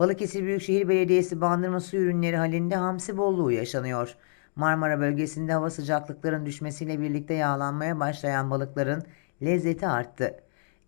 Balıkesir Büyükşehir Belediyesi bandırma su ürünleri halinde hamsi bolluğu yaşanıyor. Marmara bölgesinde hava sıcaklıkların düşmesiyle birlikte yağlanmaya başlayan balıkların lezzeti arttı.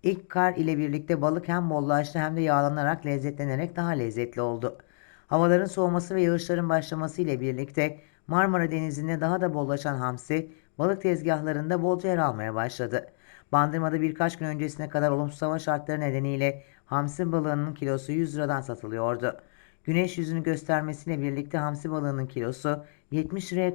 İlk kar ile birlikte balık hem bollaştı hem de yağlanarak lezzetlenerek daha lezzetli oldu. Havaların soğuması ve yağışların başlaması ile birlikte Marmara Denizi'nde daha da bollaşan hamsi balık tezgahlarında bolca yer almaya başladı. Bandırmada birkaç gün öncesine kadar olumsuz hava şartları nedeniyle hamsi balığının kilosu 100 liradan satılıyordu. Güneş yüzünü göstermesiyle birlikte hamsi balığının kilosu 70 liraya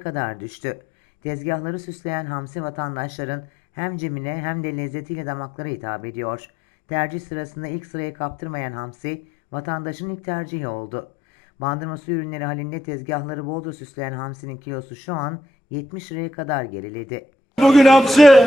kadar düştü. Tezgahları süsleyen hamsi vatandaşların hem cebine hem de lezzetiyle damaklara hitap ediyor. Tercih sırasında ilk sırayı kaptırmayan hamsi vatandaşın ilk tercihi oldu. Bandırma su ürünleri halinde tezgahları bolca süsleyen hamsinin kilosu şu an 70 liraya kadar geriledi. Bugün hamsi.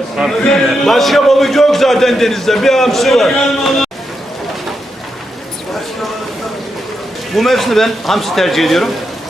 Başka balık yok zaten denizde. Bir hamsi var. Bu mevsimde ben hamsi tercih ediyorum.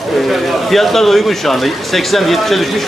Ee, Fiyatlar da uygun şu anda. 80-70'e düşmüş.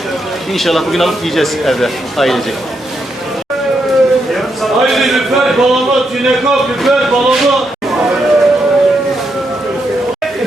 İnşallah bugün alıp yiyeceğiz evde ailecek. Haydi lüfer balama, tüneka, lüfer balama.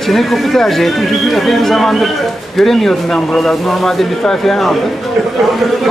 Çene kopu tercih ettim çünkü epey bir zamandır göremiyordum ben buralarda. Normalde lüfer falan aldım.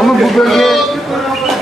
Ama bu bölge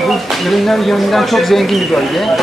bu ürünler yönünden çok zengin bir bölge.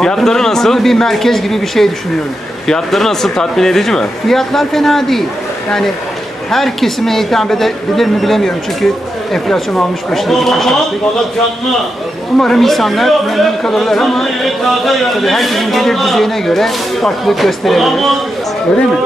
Fiyatları Bandırma nasıl? Bir merkez gibi bir şey düşünüyorum. Fiyatları nasıl? Tatmin edici mi? Fiyatlar fena değil. Yani her kesime hitap edebilir mi bilemiyorum çünkü enflasyon almış başını gitmiş artık. Umarım insanlar memnun kalırlar ama tabii herkesin gelir düzeyine göre farklılık gösterebilir. Öyle mi?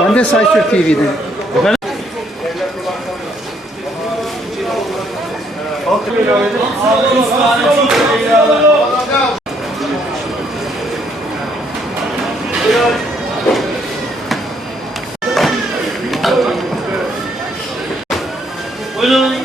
Ben de Sayfır TV'de.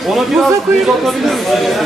Ona biraz buz atabilir misiniz?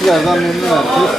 Hamsilerden memnun herkes.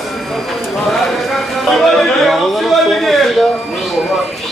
Yağların soğumasıyla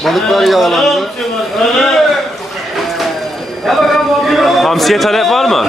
balıklar yağlandı. Hamsiye talep var mı?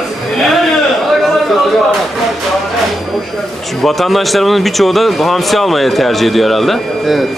Şu vatandaşlarımızın birçoğu da bu hamsi almaya tercih ediyor herhalde. Evet.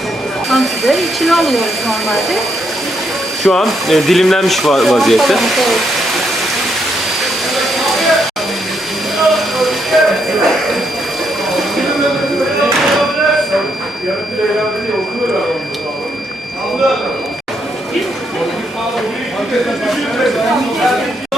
Hamsileri içine alıyoruz normalde. Şu an e, dilimlenmiş va- vaziyette. Evet.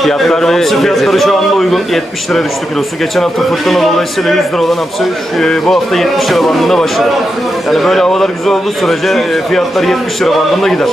Fiyatlar ve Hamsi fiyatları şu anda uygun. 70 lira düştü kilosu. Geçen hafta fırtına dolayısıyla 100 lira olan hamsi e, bu hafta 70 lira bandında başladı. Yani böyle havalar güzel olduğu sürece e, fiyatlar 70 lira bandında gider.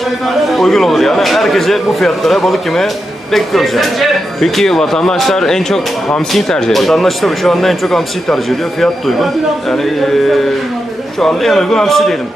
Uygun olur yani. Herkese bu fiyatlara balık yemeye bekliyoruz yani. Peki vatandaşlar en çok hamsiyi tercih ediyor. Vatandaş tabii şu anda en çok hamsiyi tercih ediyor. Fiyat da uygun. Yani e, şu anda en uygun hamsi diyelim.